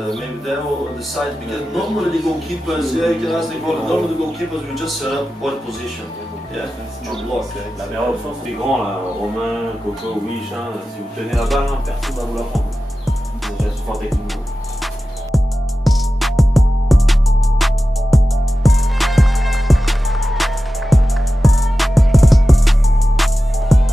Uh, maybe there on the side because normally the goalkeepers, yeah, you can ask the goal. Normally the goalkeepers will just set up one position, yeah, to block. La meilleure option, c'est grand là. Romain, Coco, Wish. Hein. Si vous tenez la balle, hein, personne va vous la prendre. Déjà, c'est fort techniquement.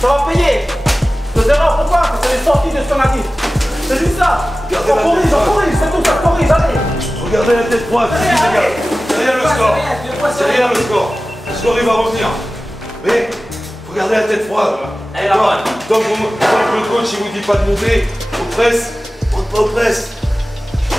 Ça va payer. Les erreurs, pourquoi Parce que c'est sorti de ce qu'on a dit. C'est juste ça. On la corrige, tête on froide. corrige, c'est tout, ça corrige, allez. Regardez la tête froide, c'est. Derrière le score. Derrière le score. Le score, il va revenir. Mais, regardez la tête froide. Allez, la bonne. Tant que, vous- tant que le coach il vous dit pas de monter, on presse, on pas au presse.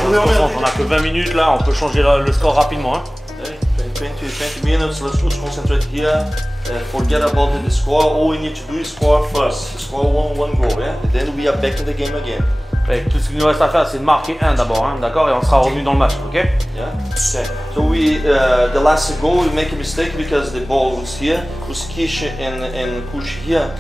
On est en on a que 20 minutes là, on peut changer le, score rapidement. Hein. Hey, 20, 20 minutes, let's just concentrate here. Uh, forget about the score. All we need to do is score first. Score one, one goal, yeah? And then we are back in the game again. Et tout ce qu'il nous reste à faire, c'est de marquer un d'abord, hein, d'accord Et on sera revenu dans le match, ok Yeah. Okay. So we, uh, the last goal, we make a mistake because the ball was here, was Kish and and Kush here.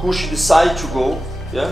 Kush decide to go, yeah,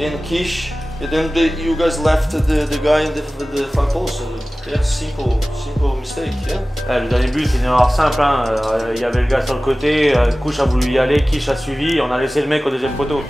and Kish, and then the, you guys left the, the guy in the, the, the far post. Yeah, simple, simple mistake, yeah. Ouais, Le dernier but, c'est une erreur simple. hein. Euh, Il y avait le gars sur le côté, euh, Kouch a voulu y aller, Kish a suivi, on a laissé le mec au deuxième poteau.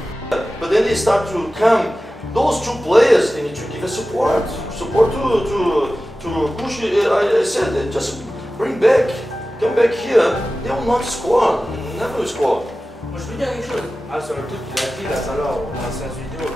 But then they start to come. Those two players, they need to give a support, support to to to Kush. I, I said, uh, just bring back, come back here. They will not score, never score. Moi, je peux dire quelque chose. Ah, sur le truc qu'il a dit là, tout à l'heure, dans la séance vidéo,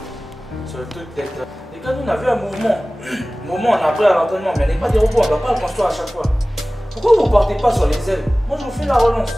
sur le truc d'être. Les gars, nous, on a vu un mouvement. mouvement, on a appris à l'entraînement, mais il a pas des robots, on ne va pas le construire à chaque fois. Pourquoi vous ne partez pas sur les ailes? Moi, je vous fais la relance.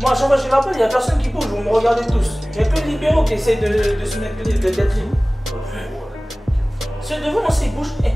Moi, à chaque fois que la balle, il n'y a personne qui bouge, vous me regardez tous. Il n'y a que les libéraux qui essayent de, se mettre de d'être libres. Ceux devant aussi, ils bougent. Eh.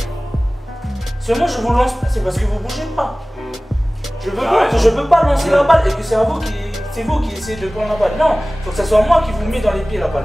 Si moi je vous lance pas, c'est parce que vous bougez pas. Je veux pas, je veux pas lancer la balle et que c'est vous qui, c'est vous qui essayez de prendre la balle. Non, faut que ce soit moi qui vous mets dans les pieds la balle.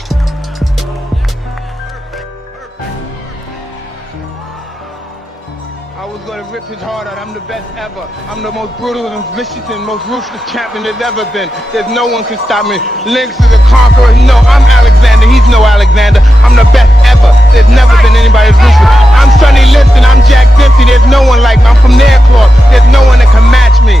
Most ruthless champion there's ever been. There's no one can stop me. Lynx is a conqueror. No, I'm Alexander. He's no Alexander. I'm the best ever. There's never been anybody as ruthless. I'm Sonny Liston. I'm Jack Dempsey. There's no one like me. I'm from their claw. There's no one that can match me.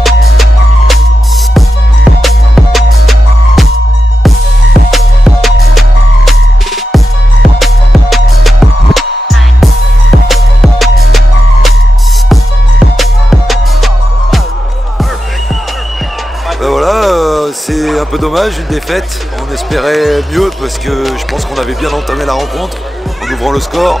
Peu dommage, une défaite. On espérait mieux parce que je pense qu'on avait bien entamé la rencontre en ouvrant le score,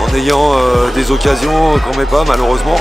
en ayant euh, des occasions qu'on met pas malheureusement.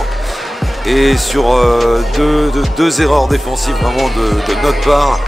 Et sur euh, deux, deux- deux erreurs défensives vraiment de, notre part,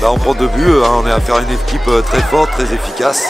ben, on prend deux buts. hein. on est à faire une équipe euh, très forte, très efficace.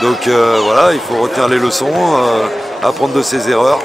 Donc voilà, il faut retenir les leçons, apprendre de ses erreurs.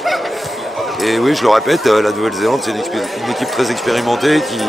Et oui, je le répète, la Nouvelle-Zélande, c'est une équipe très expérimentée qui,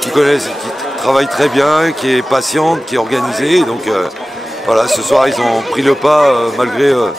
qui connaît, qui travaille très bien, qui est patiente, qui est organisée. Donc euh, voilà, ce soir, ils ont pris le pas euh, malgré euh,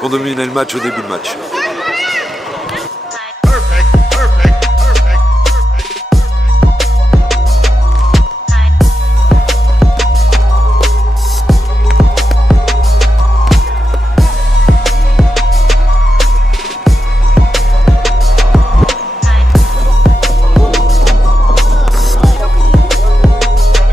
qu'on dominait le match au début de match.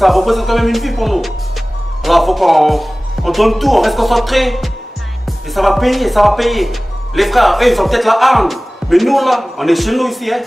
Ça représente quand même une vie pour nous. Alors faut qu'on on donne tout, on reste concentré. Et ça va payer, ça va payer. Les frères, eux, ils ont peut-être la arme. Mais nous là, on est chez nous ici, hein.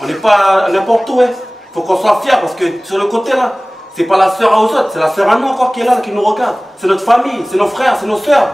On n'est pas n'importe où, hein. Faut qu'on soit fiers parce que sur le côté là, c'est pas la sœur aux autres, c'est la sœur à nous encore qui est là, qui nous regarde. C'est notre famille, c'est nos frères, c'est nos sœurs.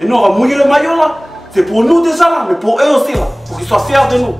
Et nous, on va mouiller le maillot là. C'est pour nous déjà là, mais pour eux aussi là. Pour qu'ils soient fiers de nous.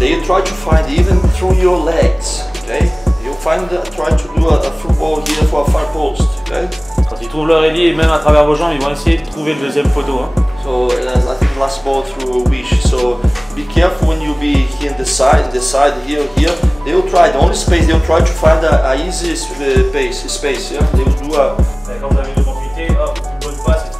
Again, they try to find even through your legs. Okay, you find try to do a, a football here for a far post. Okay, Quand ils trouvent leur ailier, même à travers vos jambes, ils vont essayer de trouver le deuxième poteau. Hein. so uh, I think last ball through a wish. So be careful when you be here in the side, the side here, here. They will try the only space. They will try to find a, a easy uh, pace, space. Yeah, they will do a. Quand vous avez une opportunité, hop, une bonne passe et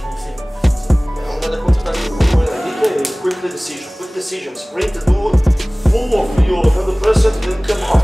finissez. Quickly decision, quick decisions. Sprint, do full of your 100%, then come on.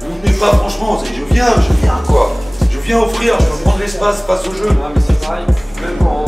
Vous venez pas franchement, c'est je viens, je viens quoi. Je viens offrir, je veux prendre l'espace face au jeu. Ah, mais c'est pareil, même quand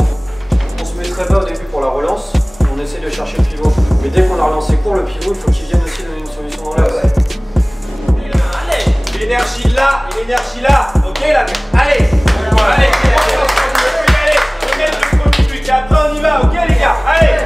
on se met très bas au début pour la relance, on essaie de chercher le pivot. Mais dès qu'on a relancé court, le pivot, il faut qu'il vienne aussi donner une solution dans l'axe. Allez L'énergie là, l'énergie là, ok là Allez Allez Allez Allez le public, et après on y va, ok les gars Allez Allez, chez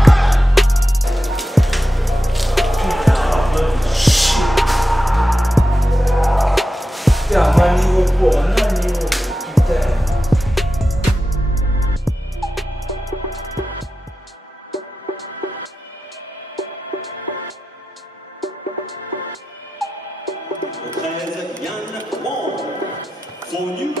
For New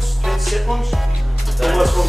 seconds, 20 seconds.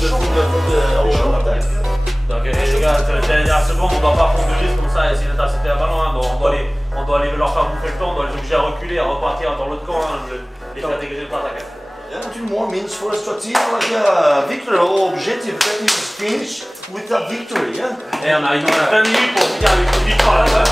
Donc eh, les gars, c'est la dernière seconde, on doit pas prendre de risque comme ça et essayer d'intercepter un ballon. hein. On, doit les, on doit aller leur faire bouffer le temps, on doit les obliger à reculer, à repartir dans l'autre camp, hein, de- les faire dégréger par attaque. Yeah, two more means for a strategy like a victory or objective that is finish with a victory, yeah? Et on a une 20 minutes pour finir avec une victoire là.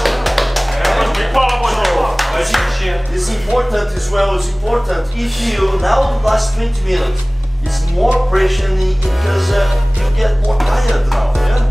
Moi je vais pas la prochaine fois. It's important as well as important if you now the last 20 minutes is more pressure because uh, you get more tired now, yeah?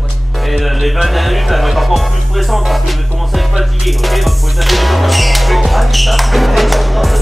Et euh, les 20 dernières minutes, elles vont être encore plus pressantes parce que je vais commencer à être fatigué, ok Donc faut établir les gens.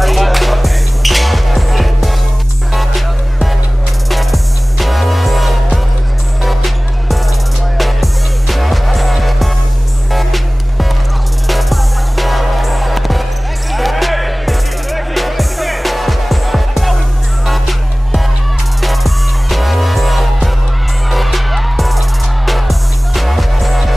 I'm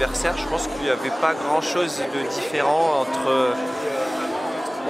Je pense qu'il n'y avait pas grand-chose de différent entre,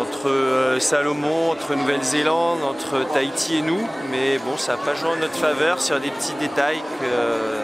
entre euh, Salomon, entre Nouvelle-Zélande, entre Tahiti et nous. Mais bon, ça n'a pas joué en notre faveur sur des petits détails euh,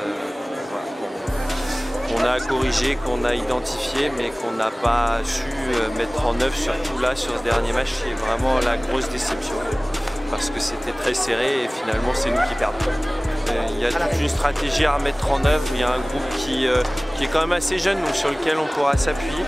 qu'on a corrigé, qu'on a identifié, mais qu'on n'a pas su euh, mettre en œuvre, surtout là sur ce dernier match, qui est vraiment la grosse déception. Parce que c'était très serré et finalement c'est nous qui perdons. Il y a toute une stratégie à remettre en œuvre, il y a un groupe qui, qui est quand même assez jeune, donc sur lequel on pourra s'appuyer.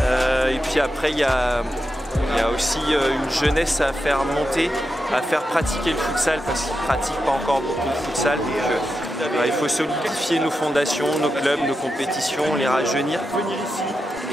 Euh, et puis après, il y a, y a aussi euh, une jeunesse à faire monter, à faire pratiquer le futsal parce qu'ils ne pratiquent pas encore beaucoup de futsal. Donc, euh, il faut solidifier nos fondations, nos clubs, nos compétitions, les rajeunir.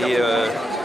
Et,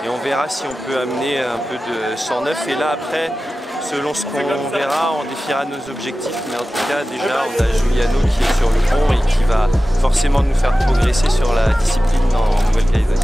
on verra si on peut amener un peu de 109. Et là, après, selon ce qu'on verra, on défiera nos objectifs. Mais en tout cas, déjà, on a Giuliano qui est sur le pont et qui va forcément nous faire progresser sur la discipline en Nouvelle-Calédonie.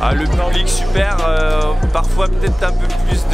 Ah, le public super, euh, parfois peut-être un peu plus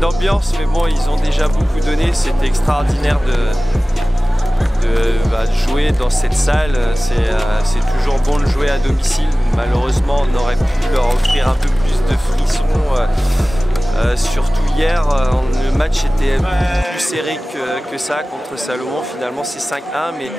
d'ambiance, mais bon, ils ont déjà beaucoup donné. C'était extraordinaire de, bah, de jouer dans cette salle. C'est euh, c'est toujours bon de jouer à domicile. Malheureusement, on aurait pu leur offrir un peu plus de frissons. euh, euh, surtout hier, euh, le match était plus serré que, ça contre Salomon. Finalement, c'est 5-1, mais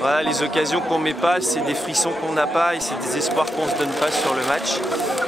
voilà, les occasions qu'on met pas, c'est des frissons qu'on n'a pas et c'est des espoirs qu'on se donne pas sur le match.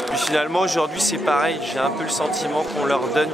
Puis finalement, aujourd'hui, c'est pareil. J'ai un peu le sentiment qu'on leur donne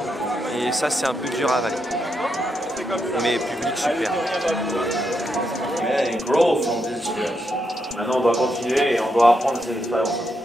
et ça, c'est un peu dur à avaler. Mais public super. Maintenant, on doit continuer et on doit apprendre ces expériences.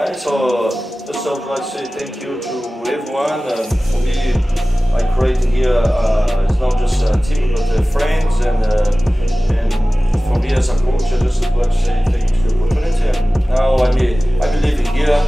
Yeah, so just I would like to say thank you to everyone. Um, for me, I create here uh, it's not just a team but uh, friends and uh, and for me as a coach, I just like to say thank you for the opportunity. And now I be I believe in here.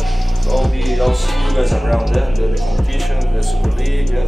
I'll be I'll see you guys around there, the, the competition, the Super League. Yeah.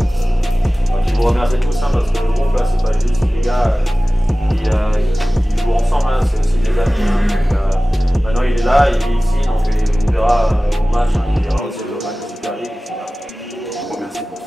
Donc, je vous remercie tous hein, parce que le groupe là, c'est pas juste les gars euh, qui, euh, jouent ensemble, hein, c'est aussi des amis. hein. Donc, euh, maintenant il est là, il est ici, donc verra euh, au match, hein, verra aussi au match. Je vous remercie pour ça.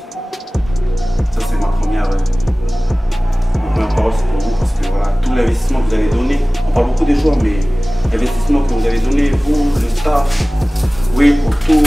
Ça, c'est ma première, euh, ma première parole, c'est pour vous, parce que voilà, tout l'investissement que vous avez donné, on parle beaucoup des joueurs, mais l'investissement que vous avez donné, vous, le staff, oui, pour tout,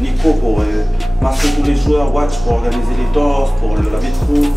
Nico pour euh, masquer tous les joueurs, Watch pour organiser les danses, pour le, la vitrine,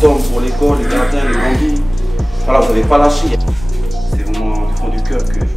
Tom pour l'école, les gardiens, les bandits. Voilà, vous n'avez pas lâché. C'est vraiment du fond du cœur que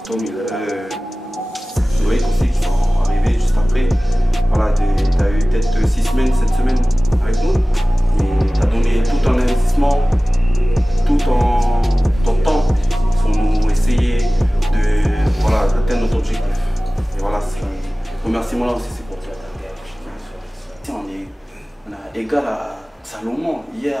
Hier,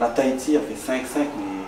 la Tahiti a fait 5-5, mais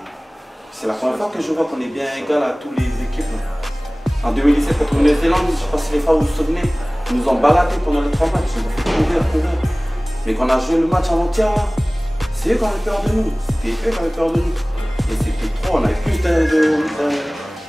c'est la première fois que je vois qu'on est bien égal à toutes les équipes. En 2017, contre la Nouvelle-Zélande, je ne sais pas si les femmes vous vous souvenez, ils nous ont baladé pendant les trois matchs, ils nous ont fait courir, courir. Mais quand on a joué le match avant-hier, c'est eux qui avaient peur de nous. C'était eux qui avaient peur de nous. Et c'était trop, on avait plus de, de,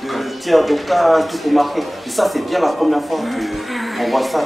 de, de tirs d'Oka, tout pour marquer. Et ça, c'est bien la première fois qu'on voit ça.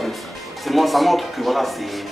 C'est moi, ça montre que voilà, c'est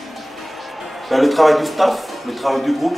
ben, le travail du staff, le travail du groupe,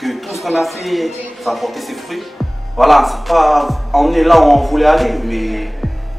que tout ce qu'on a fait, ça a porté ses fruits. Voilà, c'est pas on est là où on voulait aller, mais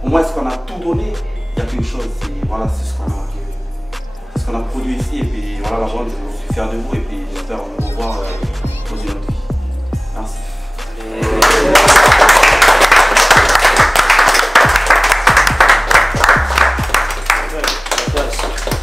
au moins, est-ce qu'on a tout donné Il y a quelque chose. Et voilà, c'est ce qu'on a, c'est ce qu'on a produit ici. Et puis voilà, la bande, je suis fier de vous. Et puis j'espère vous revoir euh, dans une autre vie. Merci.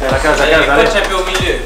La case, la case, Les allez. coachs un peu au milieu.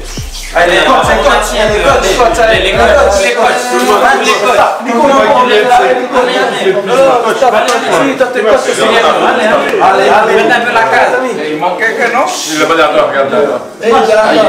Allez, les coachs, les coachs, les coachs, les coachs, allez, Les les coachs, coachs, tous les coachs. les Tous coachs. les coachs. Nico, Nico, viens là, Nico, viens, viens. Non, non, stop, si, toi, t'es coach, c'est bien. Allez, allez, allez. Faites un peu la case. Il manque quelqu'un, non Il a pas d'air regarde là. Eh, il est là, là.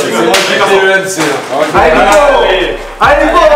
C'est moi qui ai fait le LC. Allez, Nico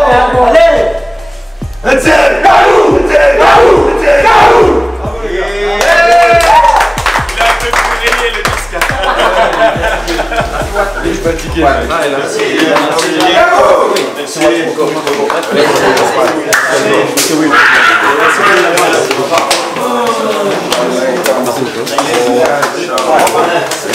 Je suis fatigué. Allez,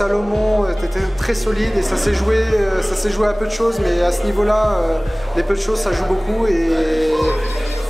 Salomon euh, étaient très solides et ça s'est joué, euh, ça s'est joué à peu de choses, mais à ce niveau-là, euh, les peu de choses ça joue beaucoup et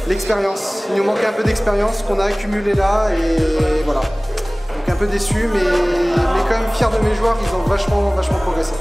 l'expérience. Il nous manquait un peu d'expérience qu'on a accumulé là et voilà. Donc un peu déçu, mais, mais quand même fier de mes joueurs, ils ont vachement, vachement progressé.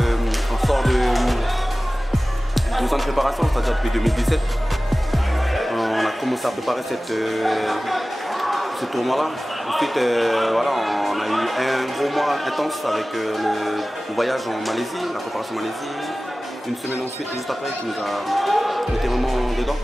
Euh, on sort de 12 ans de préparation, c'est-à-dire depuis 2017. On a commencé à préparer cette, ce tournoi-là. Ensuite, euh, voilà, on a eu un gros mois intense avec euh, le, voyage en Malaisie, la préparation Malaisie. Une semaine ensuite, juste après, qui nous a mis vraiment dedans.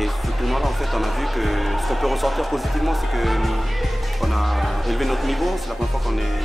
Et ce tournoi-là, en fait, on a vu que ce qu'on peut ressortir positivement, c'est que euh, on a élevé notre niveau. C'est la première fois qu'on est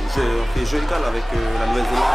fait jeu égal avec la Nouvelle-Zélande,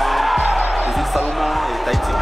les îles Salomon et Tahiti.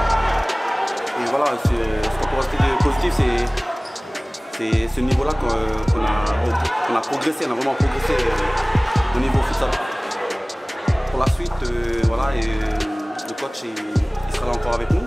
Et voilà, ce qu'on peut rester positif, c'est c'est ce niveau-là qu'on a, progressé, on a vraiment progressé euh, au niveau futsal. Pour la suite, euh, voilà, et, euh, le coach il, sera là encore avec nous.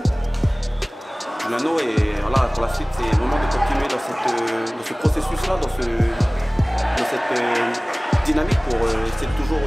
Et voilà, pour la suite, c'est vraiment de continuer dans, cette, dans ce processus-là, dans, ce, dans cette dynamique pour essayer de toujours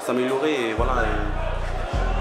s'améliorer. Et voilà,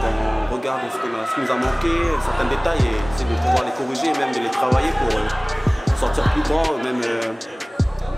on regarde ce, qui nous a manqué, certains détails, et essayer de pouvoir les corriger, et même de les travailler pour sortir plus grand, même euh,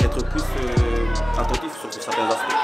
être plus euh, attentif sur certains aspects.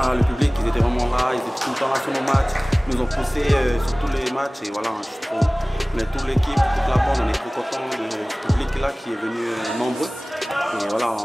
Ah, le public, ils étaient vraiment là, ils étaient tout le temps là sur nos matchs, ils nous ont poussé euh, sur tous les matchs et voilà, je trouve, on est toute l'équipe, toute la bande, on est trop content du public là qui est venu nombreux. Et voilà,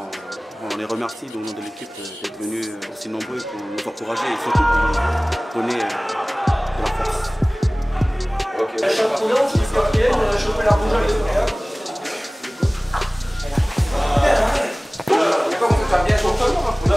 on, les remercie au nom de l'équipe d'être venus aussi nombreux pour nous encourager et surtout pour nous donner de la force.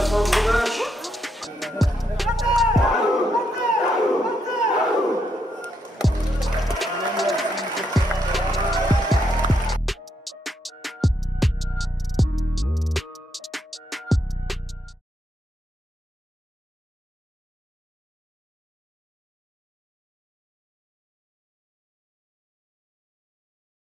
Biraz fazla ver.